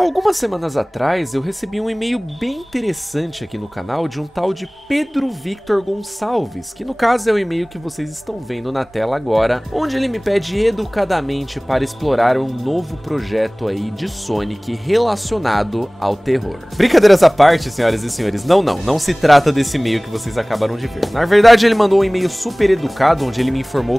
algumas semanas atrás eu recebi um e-mail bem interessante aqui no canal de um tal de Pedro Victor Gonçalves, que no caso é o e-mail que vocês estão vendo na tela agora, onde ele me pede educadamente para explorar um novo projeto aí de Sonic relacionado ao terror. Brincadeiras à parte, senhoras e senhores, não, não, não se trata desse e-mail que vocês acabaram de ver. Na verdade, ele mandou um e-mail super educado, onde ele me informou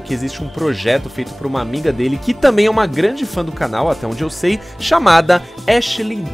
que existe um projeto feito por uma amiga dele, que também é uma grande fã do canal, até onde eu sei, chamada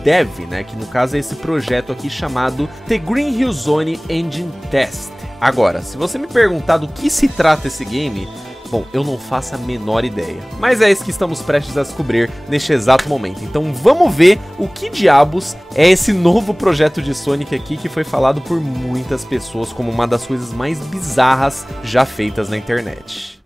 Dev, né? Que no caso é esse projeto aqui chamado The Green Hill Zone Engine Test. Agora, se você me perguntar do que se trata esse game, Bom, eu não faço a menor ideia. Mas é isso que estamos prestes a descobrir neste exato momento. Então vamos ver o que diabos é esse novo projeto de Sonic aqui que foi falado por muitas pessoas como uma das coisas mais bizarras já feitas na internet.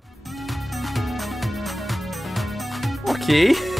Ok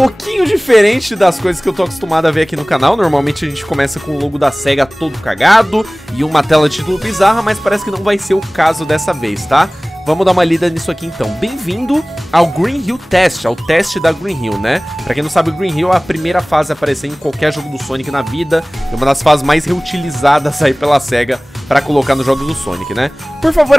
pouquinho diferente das coisas que eu tô acostumado a ver aqui no canal. Normalmente a gente começa com o logo da SEGA todo cagado e uma tela de título bizarra, mas parece que não vai ser o caso dessa vez, tá? Vamos dar uma lida nisso aqui então. Bem-vindo ao Green Hill Test, ao teste da Green Hill, né? Pra quem não sabe, Green Hill é a primeira fase a aparecer em qualquer jogo do Sonic na vida. É uma das fases mais reutilizadas aí pela SEGA para colocar nos jogos do Sonic, né? Por favor,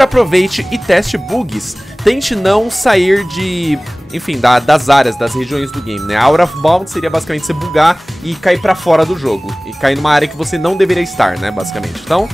aproveite e teste bugs. Tente não sair de enfim, da, das áreas, das regiões do game, né? A of Bound seria basicamente você bugar e cair pra fora do jogo. E cair numa área que você não deveria estar, né? Basicamente. Então,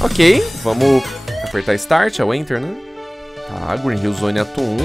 ok. Vamos apertar Start, é o Enter, né? Tá, Green Hill Zone Ato 1.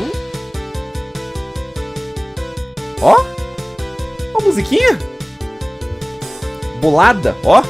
Ó. Ó a musiquinha. Bolada, ó.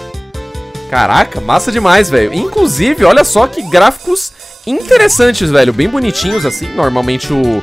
Caraca, massa demais, velho. Inclusive, olha só que gráficos interessantes, velho. Bem bonitinhos, assim. Normalmente o,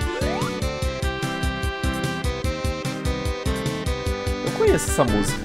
conheço essa música.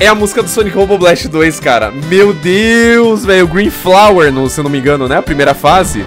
É a música do Sonic Robo Blast 2, cara. Meu Deus, velho. Green Flower, no, se eu não me engano, né? A primeira fase.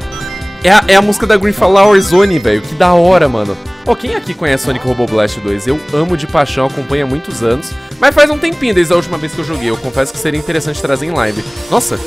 É a, é a música da Green Flower Zone, velho. Que da hora, mano. Oh, quem aqui conhece Sonic Robo Blast 2? Eu amo de paixão, acompanho há muitos anos. Mas faz um tempinho desde a última vez que eu joguei. Eu confesso que seria interessante trazer em live. Nossa.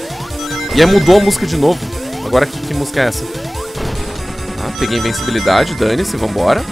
E aí mudou a música de novo. Agora que, que música é essa? Ah, peguei invencibilidade. Dane-se, vambora.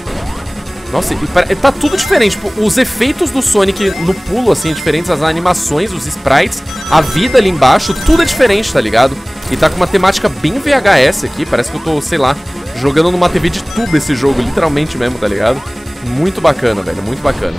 Nossa, e tá tudo diferente. Tipo, os efeitos do Sonic no pulo, assim, diferentes. As animações, os sprites, a vida ali embaixo, tudo é diferente, tá ligado? E tá com uma temática bem VHS aqui. Parece que eu tô, sei lá, jogando numa TV de tubo esse jogo, literalmente mesmo, tá ligado? Muito bacana, velho, muito bacana.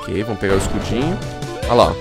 Ok, vamos pegar o escudinho. Olha lá,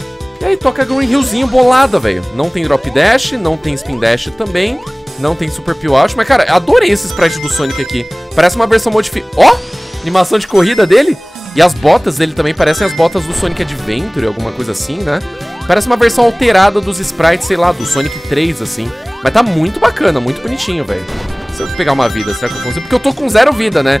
E aí, toca Green Hillzinho bolada, velho. Não tem Drop Dash, não tem Spin Dash também. Não tem Super Peel Mas, cara, adorei esse sprite do Sonic aqui. Parece uma versão modificada. Ó! Oh! Animação de corrida dele. E as botas dele também parecem as botas do Sonic Adventure, alguma coisa assim, né? Parece uma versão alterada dos sprites, sei lá, do Sonic 3, assim. Mas tá muito bacana, muito bonitinho, velho. Se eu pegar uma vida, será que eu consigo? Porque eu tô com zero vida, né?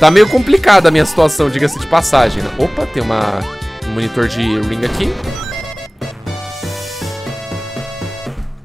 Tá meio complicada a minha situação, diga-se de passagem, né? Opa, tem uma, um monitor de ring aqui.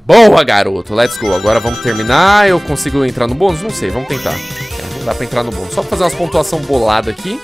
Boa, garoto. Let's go. Agora vamos terminar. Eu consigo entrar no bônus? Não sei. Vamos tentar. É, não dá pra entrar no bônus. Só fazer umas pontuação bolada aqui.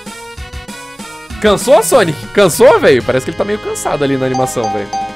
Cansou, Sonic? Cansou, velho? Parece que ele tá meio cansado ali na animação, velho.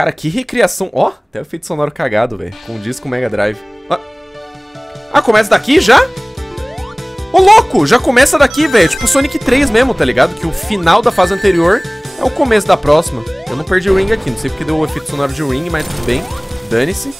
Cara, que recriação. Ó, oh, até o efeito sonoro cagado, velho. Com o disco Mega Drive. Ah. ah, começa daqui já? Ô, louco! Já começa daqui, velho. Tipo Sonic 3 mesmo, tá ligado? Que o final da fase anterior é o começo da próxima. Eu não perdi o ring aqui, não sei porque deu o efeito sonoro de ring, mas tudo bem. Dane-se.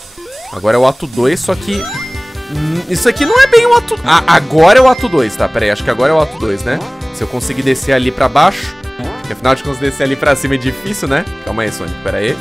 Agora é o ato 2, só que... Hum, isso aqui não é bem o ato... Ah, agora é o ato 2, tá? Pera aí, acho que agora é o ato 2, né? Se eu conseguir descer ali pra baixo... Porque afinal de contas descer ali pra cima é difícil, né? Calma aí, Sonic, pera aí.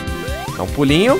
Dá um pulinho.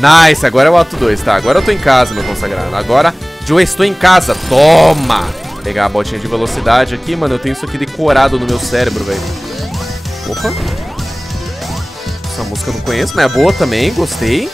Nice, agora é o ato 2, tá? Agora eu tô em casa, meu consagrado. Agora, Joe, estou em casa. Toma! Vou pegar a botinha de velocidade aqui, mano. Eu tenho isso aqui decorado no meu cérebro, velho. Opa. Essa música eu não conheço, mas é boa também, gostei.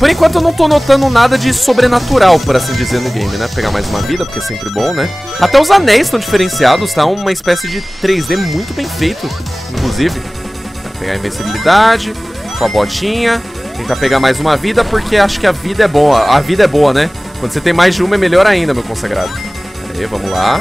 Por enquanto eu não tô notando nada de sobrenatural, por assim dizer, no game, né? Pegar mais uma vida, porque é sempre bom, né? Até os anéis estão diferenciados, tá? Uma espécie de 3D muito bem feito, inclusive. Vou pegar a invencibilidade, com a botinha. Tentar pegar mais uma vida, porque acho que a vida é boa. A vida é boa, né? Quando você tem mais de uma é melhor ainda, meu consagrado. Pera aí, vamos lá.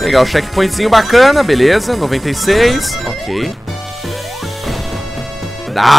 Pegar o checkpointzinho bacana, beleza. 96, ok.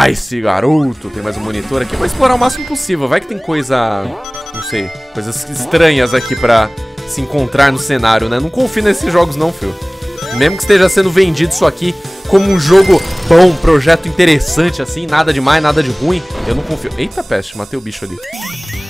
Nice, garoto. Tem mais um monitor aqui. Vou explorar o máximo possível. Vai que tem coisa... Não sei. Coisas estranhas aqui pra, se encontrar no cenário, né? Não confio nesses jogos não, filho. Mesmo que esteja sendo vendido isso aqui como um jogo bom, um projeto interessante, assim, nada de mais, nada de ruim, eu não confio. Eita, peste, matei o bicho ali.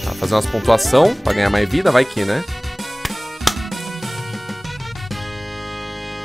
Tá, fazer umas pontuação pra ganhar mais vida, vai que, né?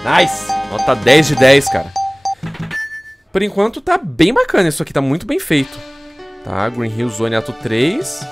Nice! Nota 10 de 10, cara. Por enquanto tá bem bacana isso aqui, tá muito bem feito. Tá, Green Hill Zone Ato 3.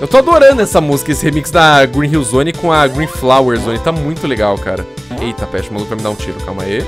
Eu tô adorando essa música, esse remix da Green Hill Zone com a Green Flower Zone. Tá muito legal, cara. Eita, peste, o maluco vai me dar um tiro. Calma aí.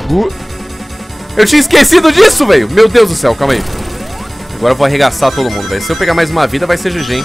Segura. Eu tinha esquecido disso, velho. Meu Deus do céu, calma aí. Agora eu vou arregaçar todo mundo, velho. Se eu pegar mais uma vida, vai ser GG, hein?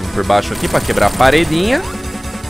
Vamos por baixo aqui pra quebrar a paredinha.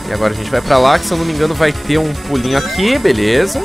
E agora a gente vai pra lá, que se eu não me engano vai ter um pulinho aqui, beleza.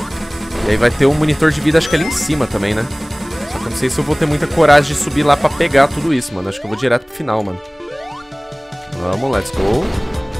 E aí vai ter um monitor de vida, acho que ali em cima também, né? Só que eu não sei se eu vou ter muita coragem de subir lá pra pegar tudo isso, mano. Acho que eu vou direto pro final, mano. Vamos, let's go.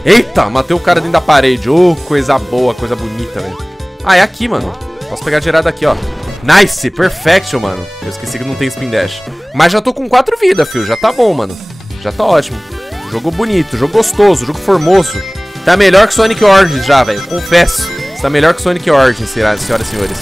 Eita, matei o cara dentro da parede. Ô, oh, coisa boa, coisa bonita, velho. Ah, é aqui, mano. Posso pegar direto aqui, ó. Nice, perfection, mano. Eu esqueci que não tem spin dash. Mas já tô com quatro vidas, fio. Já tá bom, mano. Já tá ótimo. Jogo bonito, jogo gostoso, jogo formoso. Tá melhor que Sonic Origins já, velho. Confesso. Está melhor que Sonic Origins, senhoras e senhores.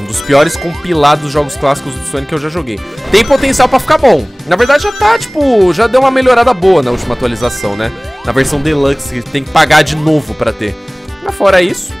Um dos piores compilados dos jogos clássicos do Sonic que eu já joguei. Tem potencial pra ficar bom. Na verdade já tá, tipo, já deu uma melhorada boa na última atualização, né? Na versão Deluxe, que tem que pagar de novo pra ter. Mas fora isso,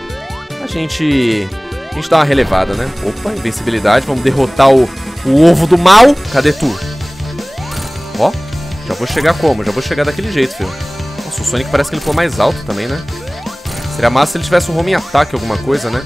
a gente... A gente dá uma relevada, né? Opa, invencibilidade. Vamos derrotar o, o ovo do mal. Cadê tu? Ó, já vou chegar como? Já vou chegar daquele jeito, filho. Nossa, o Sonic parece que ele foi mais alto também, né? Seria massa se ele tivesse um homem ataque, alguma coisa, né?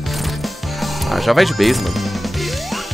Ah, já vai de base, mano.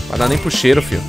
Vai dar nem pro cheiro, filho.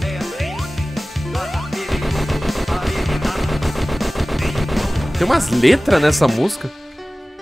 Tem umas letras nessa música.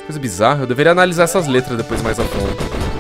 Coisa bizarra. Eu deveria analisar essas letras depois mais a fundo.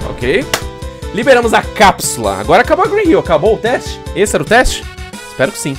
Ok. Liberamos a cápsula. Agora acabou a Green Hill. Acabou o teste? Esse era o teste? Espero que sim.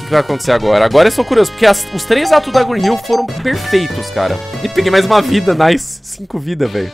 O que vai acontecer agora? Agora eu sou curioso, porque as, os três atos da Green Hill foram perfeitos, cara. E peguei mais uma vida, nice. Cinco vidas, velho.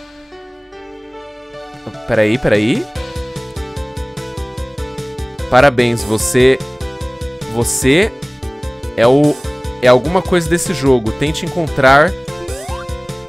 Peraí, peraí. Parabéns, você... Você é o... É alguma coisa desse jogo. Tente encontrar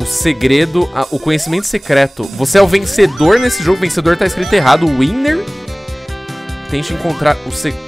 segredo, a, o conhecimento secreto. Você é o vencedor nesse jogo. Vencedor tá escrito errado. Winner. Tente encontrar o segredo.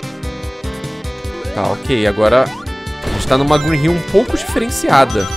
Tá, ok. Agora a gente tá numa Green Hill um pouco diferenciada.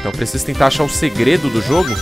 Então preciso tentar achar o segredo do jogo.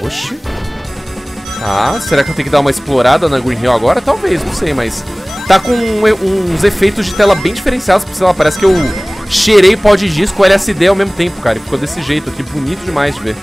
Oxi. Tá, será que eu tenho que dar uma explorada na Green Hill agora? Talvez, não sei, mas... Tá com um, uns efeitos de tela bem diferenciados, sei lá, parece que eu cheirei pó de disco LSD ao mesmo tempo, cara. E ficou desse jeito aqui, bonito demais de ver.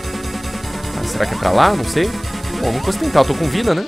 Ah, será que é pra lá? Não sei. Bom, não posso tentar, eu tô com vida, né?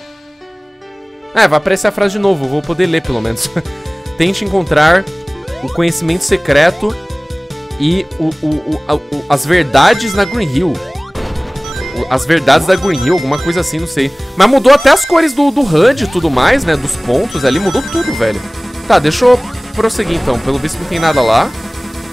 É, vai aparecer a frase de novo, vou poder ler pelo menos. Tente encontrar o conhecimento secreto e o, o, o, as verdades na Green Hill. As verdades da Green Hill, alguma coisa assim, não sei. Mas mudou até as cores do, do HUD e tudo mais, né? Dos pontos ali, mudou tudo, velho. Tá, deixa eu prosseguir então. Pelo visto não tem nada lá.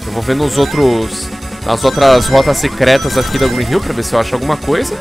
Eu vou ver nos outros... Nas outras rotas secretas aqui da Green Hill pra ver se eu acho alguma coisa.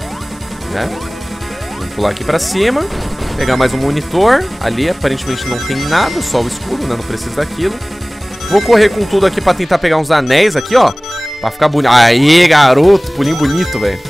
Né? Vamos pular aqui pra cima. Pegar mais um monitor. Ali aparentemente não tem nada, só o escuro, né? Não precisa daquilo. Vou correr com tudo aqui pra tentar pegar uns anéis aqui, ó. Pra ficar bonito. Aí, garoto. Pulinho bonito, velho.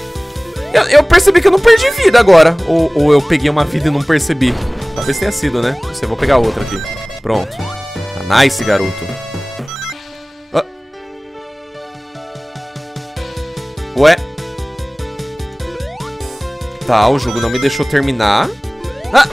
Eu, eu, percebi que eu não perdi vida agora. Ou, ou, eu peguei uma vida e não percebi. Talvez tenha sido, né? Sei, vou pegar outra aqui. Pronto. Tá nice, garoto. Ué. Tá, o jogo não me deixou terminar. Ah!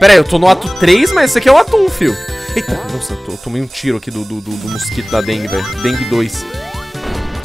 Pera aí, eu tô no ato 3, mas esse aqui é o ato 1, fio. Eita, nossa, eu tomei um tiro aqui do, do, do, do mosquito da dengue, velho. Dengue 2.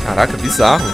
Caraca, bizarro.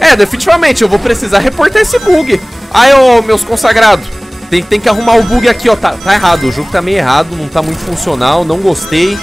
É, definitivamente, eu vou precisar reportar esse bug. Aí, ô, meus consagrados. Tem, tem que arrumar o bug aqui, ó. Tá, tá errado, o jogo tá meio errado, não tá muito funcional, não gostei.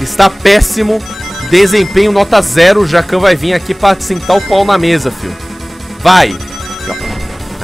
Está péssimo. Desempenho nota zero. O Jacan vai vir aqui pra sentar o pau na mesa, fio. Vai.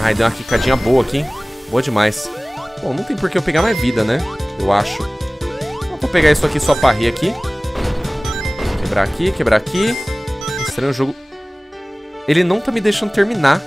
Ai, deu uma quicadinha boa aqui, hein? Boa demais. Bom, não tem por que eu pegar mais vida, né? Eu acho. Vou pegar isso aqui só pra rir aqui. Quebrar aqui, quebrar aqui. Estranho jogo. Ele não tá me deixando terminar.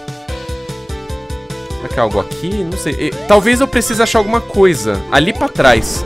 Será que é algo aqui? Não sei. Talvez eu precise achar alguma coisa ali pra trás.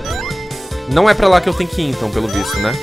Não é pra lá que eu tenho que ir, então, pelo visto, né?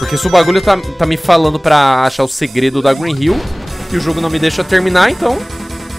Porque se o bagulho tá, tá me falando pra achar o segredo da Green Hill e o jogo não me deixa terminar, então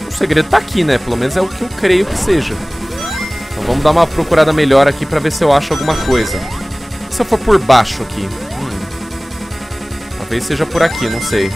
o segredo tá aqui, né? Pelo menos é o que eu creio que seja. Então vamos dar uma procurada melhor aqui pra ver se eu acho alguma coisa. E se eu for por baixo aqui? Hum. Talvez seja por aqui, não sei.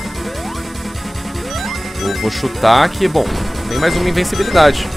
Eu vou chutar aqui. Bom, tem mais uma invencibilidade.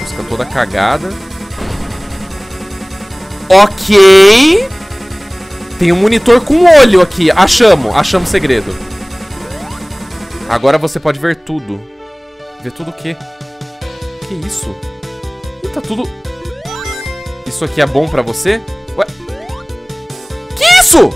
Música toda cagada. Ok. Tem um monitor com olho aqui. Achamos, achamos o segredo. Agora você pode ver tudo. Ver tudo o quê? Que isso? Tá tudo... Isso aqui é bom pra você? Ué? Que isso?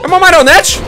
É uma marionete?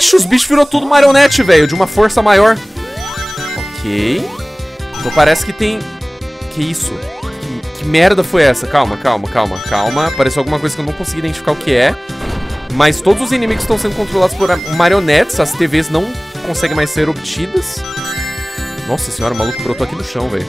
Ixi, os bichos virou tudo marionete, velho. De uma força maior. Ok. Então parece que tem... Que isso? Que merda foi essa? Calma, calma, calma, calma. Apareceu alguma coisa que eu não consegui identificar o que é. Mas todos os inimigos estão sendo controlados por marionetes. As TVs não conseguem mais ser obtidas. Nossa senhora, o maluco brotou aqui no chão, velho.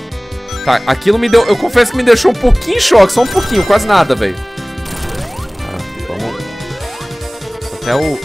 Tá, aquilo me deu... Eu confesso que me deixou um pouquinho em choque. Só um pouquinho, quase nada, velho. Tá, vamos... Até o...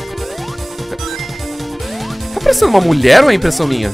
Tá parecendo uma mulher ou é impressão minha?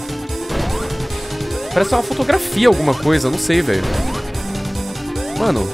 Parece uma fotografia, alguma coisa. Não sei, velho. Mano,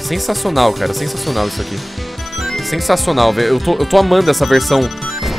sensacional, cara. Sensacional isso aqui. Sensacional, velho. Eu tô, eu tô amando essa versão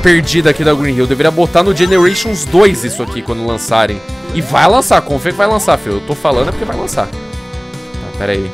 perdida aqui da Green Hill. Eu deveria botar no Generations 2 isso aqui quando lançarem. E vai lançar, confia que vai lançar, filho. Eu tô falando é porque vai lançar. Tá, pera aí.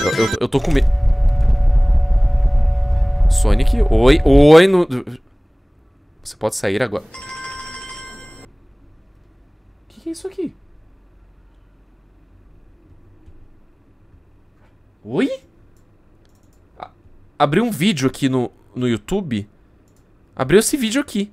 Eu, eu, eu tô com medo. Sonic, oi, oi. No... Você pode sair agora. O que, que é isso aqui? Oi? Abriu um vídeo aqui no, no YouTube. Abriu esse vídeo aqui.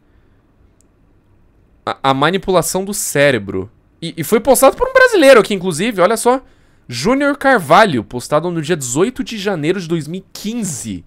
A, a manipulação do cérebro. E, e, foi postado por um brasileiro aqui, inclusive. Olha só. Júnior Carvalho, postado no dia 18 de janeiro de 2015.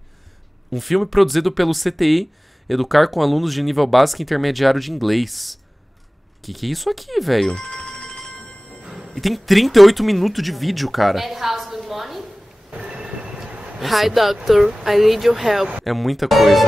Um filme produzido pelo CTI Educar com alunos de nível básico e intermediário de inglês. Que que é isso aqui, velho? E tem 38 minutos de vídeo, cara. Hi, doctor. I need your help. É muita coisa.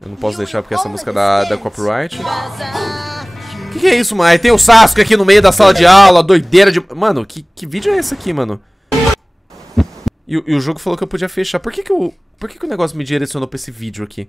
Eu não posso deixar porque essa música da, da copyright. O que, que, é isso, mano? Aí tem o Sasuke aqui no meio da sala de aula, doideira de... Mano, que, que vídeo é esse aqui, mano? E, e, o jogo falou que eu podia fechar. Por que que, o, por que que o negócio me direcionou pra esse vídeo aqui?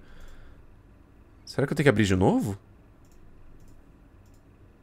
Será que eu tenho que abrir de novo?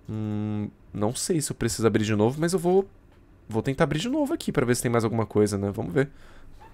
Hum, não sei se eu preciso abrir de novo, mas eu vou... Vou tentar abrir de novo aqui pra ver se tem mais alguma coisa, né? Vamos ver.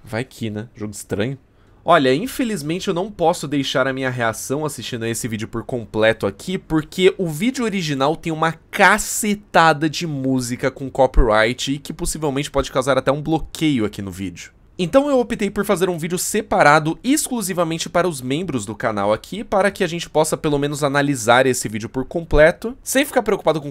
Vai que, né? Jogo estranho. Olha, infelizmente eu não posso deixar a minha reação assistindo a esse vídeo por completo aqui, porque o vídeo original tem uma cacetada de música com copyright e que possivelmente pode causar até um bloqueio aqui no vídeo. Então eu optei por fazer um vídeo separado exclusivamente para os membros do canal aqui, para que a gente possa pelo menos analisar esse vídeo por completo, sem ficar preocupado com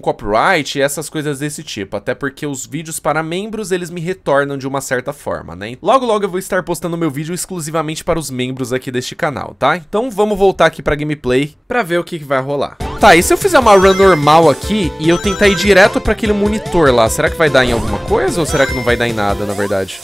copyright e essas coisas desse tipo, até porque os vídeos para membros eles me retornam de uma certa forma, né? Logo logo eu vou estar postando meu vídeo exclusivamente para os membros aqui deste canal, tá? Então vamos voltar aqui para gameplay para ver o que, que vai rolar. Tá, e se eu fizer uma run normal aqui e eu tentar ir direto para aquele monitor lá, será que vai dar em alguma coisa ou será que não vai dar em nada, na verdade?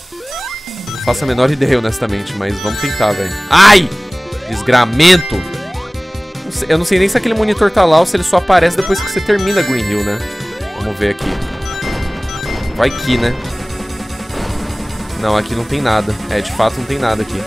Faço a menor ideia, honestamente, mas vamos tentar, velho. Ai! Desgramento! Eu não sei nem se aquele monitor tá lá ou se ele só aparece depois que você termina Green Hill, né? Vamos ver aqui. Vai que, né? Não, aqui não tem nada. É, de fato não tem nada aqui.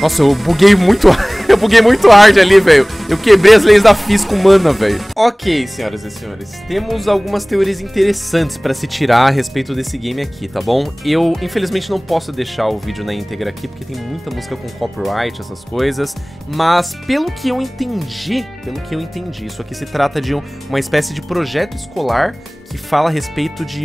Nossa, eu buguei muito... eu buguei muito hard ali, velho. Eu quebrei as leis da física humana, velho. Ok, senhoras e senhores. Temos algumas teorias interessantes pra se tirar a respeito desse game aqui, tá bom? Eu, infelizmente, não posso deixar o vídeo na íntegra aqui, porque tem muita música com copyright, essas coisas. Mas, pelo que eu entendi, pelo que eu entendi, isso aqui se trata de um, uma espécie de projeto escolar que fala a respeito de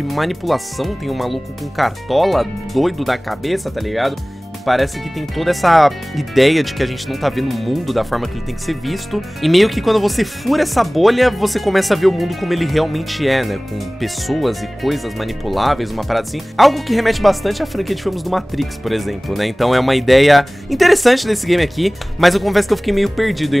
manipulação. Tem um maluco com cartola doido da cabeça, tá ligado? Parece que tem toda essa ideia de que a gente não tá vendo o mundo da forma que ele tem que ser visto. E meio que quando você fura essa bolha, você começa a ver o mundo como ele realmente é, né? Com pessoas e coisas manipuláveis, uma parada assim. Algo que remete bastante à franquia de filmes do Matrix, por exemplo, né? Então é uma ideia interessante desse game aqui, mas eu confesso que eu fiquei meio perdido. Eu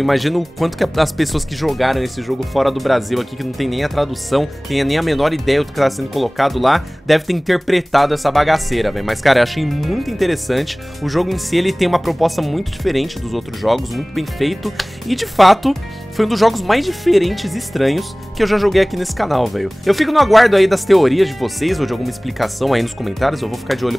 imagino o quanto que as pessoas que jogaram esse jogo fora do Brasil aqui, que não tem nem a tradução, tem nem a menor ideia do que tá sendo colocado lá, deve ter interpretado essa bagaceira, velho. Mas, cara, eu achei muito interessante. O jogo em si ele tem uma proposta muito diferente dos outros jogos, muito bem feito e de fato foi um dos jogos mais diferentes e estranhos que eu já joguei aqui nesse canal, velho. Eu fico no aguardo aí das teorias de vocês ou de alguma explicação aí nos comentários. Eu vou ficar de olho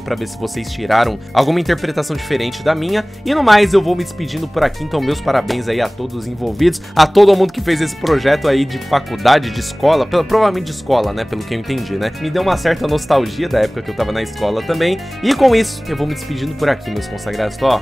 pra ver se vocês tiraram alguma interpretação diferente da minha. E no mais, eu vou me despedindo por aqui. Então, meus parabéns aí a todos os envolvidos, a todo mundo que fez esse projeto aí de faculdade, de escola, provavelmente de escola, né? Pelo que eu entendi, né? Me deu uma certa nostalgia da época que eu tava na escola também. E com isso, eu vou me despedindo por aqui, meus consagrados. Ó,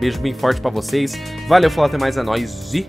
beijo bem forte pra vocês. Valeu, falou até mais, é nós e...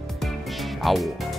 Tchau!